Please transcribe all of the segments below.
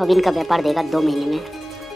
सोबिन का व्यापार देगा दो महीने में।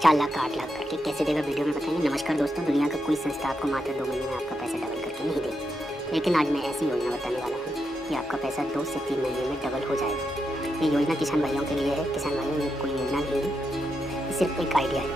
चार लाख आठ लाख करके कैसे देगा वीडियो में बताएँगे। नमस्कार दोस्तों, दुनिया का कोई संस्था आपको मात्र दो महीने में आपका पैसा डबल करके नहीं देगी। लेकिन आज मैं ऐसी योजना बताने वाला हूँ कि आपका पैसा दो से तीन महीने में डबल हो जाएगा। ये योजना किसान भाइयों के लिए है। किसान भाइयों में कोई योजना नहीं है। सिर्फ़ एक आइडिया है।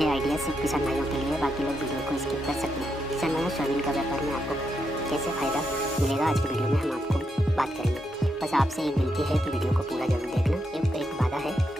ये आइडिया सिर्फ़ किसान भाइयों के लिए बाकी लोग वीडियो को स्किप कर सकते हैं। किसान भाइयों सोयाबीन का व्यापार में आपको कैसे फ़ायदा मिलेगा? आज के वीडियो में हम आपको बात करेंगे। बस आपसे एक विनती है कि वीडियो को पूरा ज़रूर देखना। एक एक वादा है। कि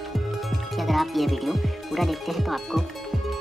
आप ये वीडियो पूरा देखते हैं तो आपको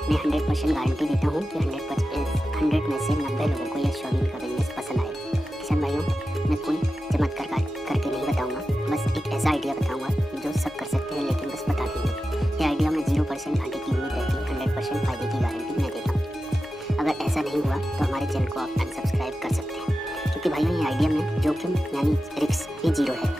मैं हंड्रेड परसेंट गारंटी देता हूँ कि हंड्रेड परसेंट हंड्रेड में से नब्बे लोगों को यह सोयाबीन का बिज़नेस पसंद आए किसान भाइयों, मैं कोई चमत्कार करके नहीं बताऊँगा। बस एक ऐसा आइडिया बताऊँगा जो सब कर सकते हैं, लेकिन बस बता देंगे ये आइडिया में ज़ीरो परसेंट घाटे की उम्मीद रहती है हंड्रेड परसेंट फ़ायदे की गारंटी मैं देता हूँ। अगर ऐसा नहीं हुआ तो हमारे चैनल को आप अनसब्सक्राइब कर सकते हैं। क्योंकि भाइयों, ये आइडिया में जोखिम यानी रिक्स भी ज़ीरो है।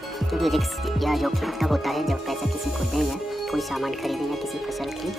रिक्स या जोखिम तब होता है, जब पैसा किसी को दें या कोई सामान खरीदें या किसी फ़सल की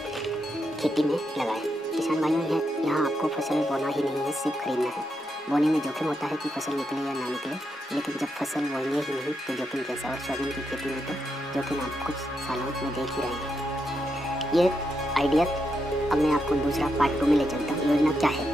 खेती में लगाएँ। किसान भाइयों है यहाँ आपको फ़सल बोना ही नहीं है, सिर्फ़ खरीदना है। बोने में जोखिम होता है कि फ़सल निकले या ना निकले, लेकिन जब फ़सल बोएँगे ही नहीं तो जोखिम कैसा? और सोयाबीन की खेती में तो जोखिम आप कुछ सालों में देख ही रहे हैं। ये आइडिया अब मैं आपको दूसरा पार्ट टू में ले चलता हूँ। योजना क्या है?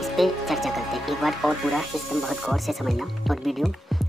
इस पर चर्चा करते हैं। एक बार और पूरा सिस्टम बहुत गौर से समझना और वीडियो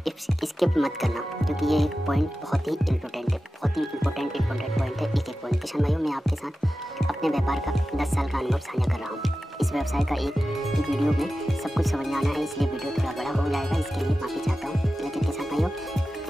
स्किप मत करना, क्योंकि ये एक पॉइंट बहुत ही इम्पोर्टेंट है, बहुत ही इम्पोर्टेंट इम्पोर्टेंट पॉइंट है, एक एक पॉइंट किशन भाइयों, मैं आपके साथ अपने व्यापार का दस साल का अनुभव साझा कर रहा हूँ। इस व्यवसाय का एक वीडियो में सब कुछ समझ आना है, इसलिए वीडियो थोड़ा बड़ा हो जाएगा, इसके लिए माफ़ी चाहता हूँ। लेकिन किसान भाइयों,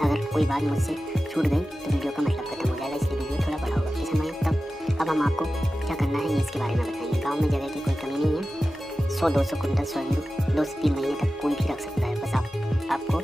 अगर कोई बात मुझसे छूट गई तो वीडियो का मतलब खत्म हो जाएगा, इसलिए वीडियो थोड़ा बड़ा होगा। किसान भाइयों, तब, अब हम आपको क्या करना है, ये इसके बारे में बताएँगे गाँव में जगह की कोई कमी नहीं है। सौ, दो सौ कुंटल सोयाबीन दो से तीन महीने तक कोई भी रख सकता है, बस आप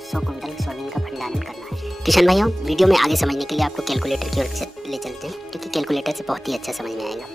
सौ कुंटल सोयाबीन का भंडारण करना है। किशन भाइयों वीडियो में आगे समझने के लिए आपको कैलकुलेटर की ओर ले चलते हैं, क्योंकि कैलकुलेटर से बहुत ही अच्छा समझ में आएगा।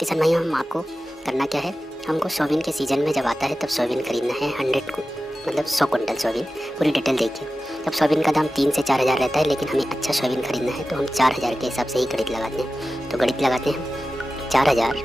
किसान भाइयों, हम आपको करना क्या है? हमको सोयाबीन के सीज़न में जब आता है, तब सोयाबीन खरीदना है हंड्रेड को मतलब सौ कुंटल सोयाबीन पूरी डिटेल देखिए। जब सोयाबीन का दाम तीन से चार हज़ार रहता है, लेकिन हमें अच्छा सोयाबीन खरीदना है तो हम चार हज़ार के हिसाब से ही गणित लगाते हैं। तो गणित लगाते हैं, चार हज़ार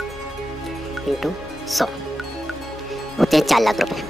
इंटू सौ। होते हैं चार लाख रुपए।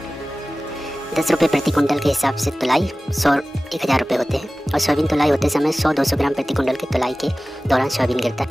दस रुपये प्रति कुंटल के हिसाब से तुलाई सौ एक हज़ार रुपये होते हैं। और सोयाबीन तुलाई होते समय सौ दो सौ ग्राम प्रति कुंटल की तुलाई के दौरान सोयाबीन गिरता है,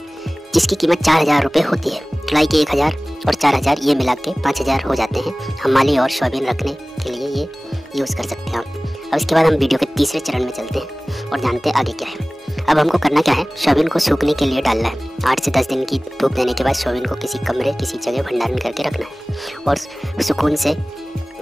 जिसकी कीमत चार हज़ार रुपये होती है। तुलाई के एक हज़ार और चार हज़ार ये मिला के पाँच हज़ार हो जाते हैं। हम माली और सोयाबीन रखने के लिए ये यूज़ कर सकते हैं हम अब इसके बाद हम वीडियो के तीसरे चरण में चलते हैं और जानते हैं आगे क्या है। अब हमको करना क्या है, सोयाबीन को सूखने के लिए डालना है। आठ से दस दिन की धूप देने के बाद सोयाबीन को किसी कमरे, किसी जगह भंडारण करके रखना है। और सुकून से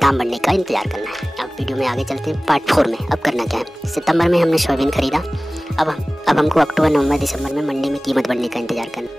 दाम बढ़ने का इंतज़ार करना है। अब वीडियो में आगे चलते हैं। पार्ट फोर में। अब करना क्या है? सितंबर में हमने सोयाबीन खरीदा। अब अब हमको अक्टूबर, नवंबर, दिसंबर में मंडी में कीमत बढ़ने का इंतज़ार करना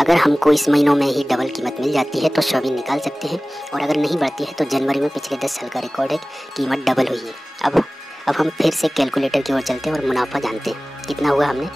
अगर हमको इस महीनों में ही डबल कीमत मिल जाती है तो सोयाबीन निकाल सकते हैं। और अगर नहीं बढ़ती है तो जनवरी में पिछले दस साल का रिकॉर्ड है कीमत डबल हुई है। अब अब हम फिर से कैलकुलेटर की ओर चलते हैं और मुनाफा जानते हैं। कितना हुआ हमने?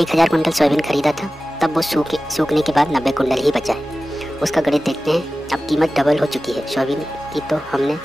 एक हज़ार कुंटल सोयाबीन खरीदा था। तब वो सूखे, सूखने के बाद नब्बे कुंटल ही बचा है। उसका गणित देखते हैं। अब कीमत डबल हो चुकी है। सोयाबीन की तो हमने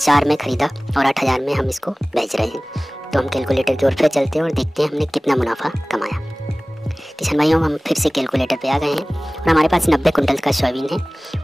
चार में ख़रीदा और आठ हज़ार में हम इसको बेच रहे हैं। तो हम कैलकुलेटर की ओर फिर चलते हैं और देखते हैं हमने कितना मुनाफा कमाया। किसान भाइयों, हम फिर से कैलकुलेटर पे आ गए हैं और हमारे पास नब्बे कुंटल का सोयाबीन है।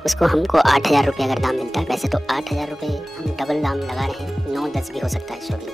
उसको हमको आठ हज़ार रुपये अगर दाम मिलता है, वैसे तो आठ हज़ार रुपये हम डबल दाम लगा रहे हैं। नौ दस भी हो सकता है सोयाबीन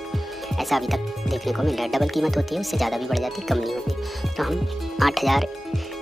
ऐसा अभी तक देखने को मिल रहा है। डबल कीमत होती है, उससे ज़्यादा भी बढ़ जाती है, कम नहीं होती। तो हम आठ हज़ार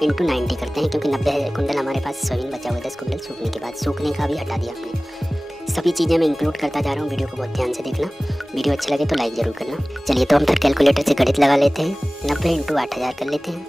इंटू नाइन्टी करते हैं, क्योंकि नब्बे कुंटल हमारे पास सोयाबीन बचा हुआ दस कुंडल सूखने के बाद। सूखने का भी हटा दिया हमने। सभी चीज़ें मैं इंक्लूड करता जा रहा हूँ, वीडियो को बहुत ध्यान से देखना। वीडियो अच्छा लगे तो लाइक ज़रूर करना। चलिए तो हम फिर कैलकुलेटर से गणित लगा लेते हैं। नब्बे इंटू आठ हज़ार कर लेते हैं।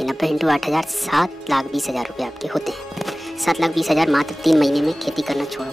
ये नब्बे इंटू आठ हज़ार सात लाख बीस हज़ार रुपये आपके होते हैं। सात लाख बीस हज़ार मात्र तीन महीने में खेती करना छोड़ो।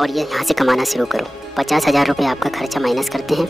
और ये यहाँ से कमाना शुरू करो। पचास हज़ार रुपये आपका खर्चा माइनस करते हैं।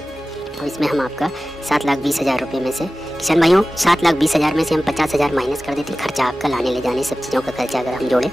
और इसमें हम आपका सात लाख बीस हज़ार रुपये में से किसान भाइयों, सात लाख बीस हज़ार में से हम पचास हज़ार माइनस कर देते हैं। खर्चा आपका लाने ले जाने, सब चीज़ों का खर्चा अगर हम जोड़ें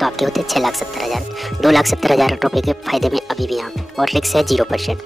तो आपके होते हैं छः लाख सत्तर हज़ार। दो लाख सत्तर हज़ार रुपये के फ़ायदे में अभी भी यहाँ और रिक्स है ज़ीरो परसेंट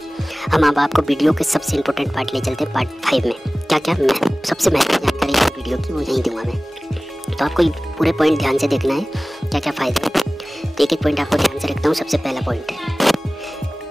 हम अब आपको वीडियो के सबसे इंपॉर्टेंट पार्ट ले चलते हैं पार्ट फाइव में। क्या क्या मैं, सबसे महत्वपूर्ण जानकारी वीडियो की, वो यहीं दूँगा मैं। तो आपको पूरे पॉइंट ध्यान से देखना है क्या क्या फ़ायदे तो एक एक पॉइंट आपको ध्यान से रखता हूँ, सबसे पहला पॉइंट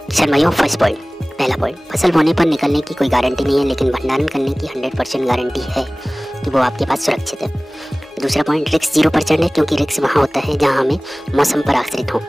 किसान भाइयों फ़र्स्ट पॉइंट पहला पॉइंट फ़सल होने पर निकलने की कोई गारंटी नहीं है, लेकिन भंडारण करने की हंड्रेड परसेंट गारंटी है कि वो आपके पास सुरक्षित है। दूसरा पॉइंट रिक्स ज़ीरो परसेंट है, क्योंकि रिक्स वहाँ होता है जहाँ हमें मौसम पर आश्रित हो।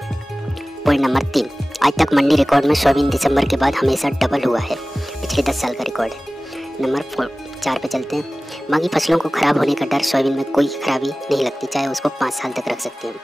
पॉइंट नंबर तीन, आज तक मंडी रिकॉर्ड में सोयाबीन दिसंबर के बाद हमेशा डबल हुआ है। पिछले दस साल का रिकॉर्ड है। नंबर फोर चार पे चलते हैं। बाकी फ़सलों को ख़राब होने का डर सोयाबीन में कोई खराबी नहीं लगती, चाहे उसको पाँच साल तक रख सकते हैं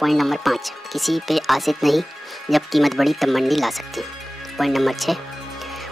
पॉइंट नंबर पाँच, किसी पे आसित नहीं जब कीमत बढ़ी तब मंडी ला सकते हैं। पॉइंट नंबर छः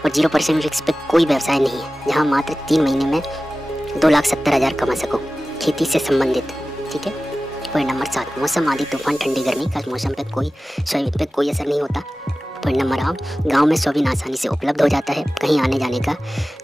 और ज़ीरो परसेंट रिस्क पे कोई व्यवसाय नहीं है, जहाँ मात्र तीन महीने में दो लाख सत्तर हज़ार कमा सको, खेती से संबंधित, ठीक है? पॉइंट नंबर सात, मौसम आदि तूफ़ान, ठंडी, गर्मी का मौसम पे कोई, सोयाबीन पे कोई असर नहीं होता। पॉइंट नंबर आठ, गाँव में सोयाबीन आसानी से उपलब्ध हो जाता है, कहीं आने जाने का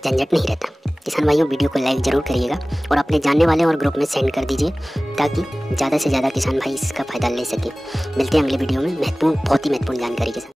झंझट नहीं रहता। किसान भाइयों, वीडियो को लाइक ज़रूर करिएगा और अपने जानने वाले और ग्रुप में सेंड कर दीजिए ताकि ज़्यादा से ज़्यादा किसान भाई इसका फ़ायदा ले सके। मिलते हैं अगले वीडियो में। महत्वपूर्ण, बहुत ही महत्वपूर्ण जानकारी के साथ।